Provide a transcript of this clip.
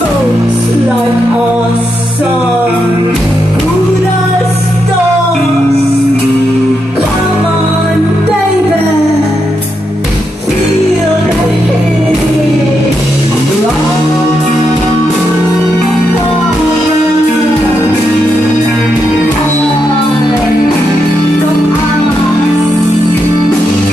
folks like our son.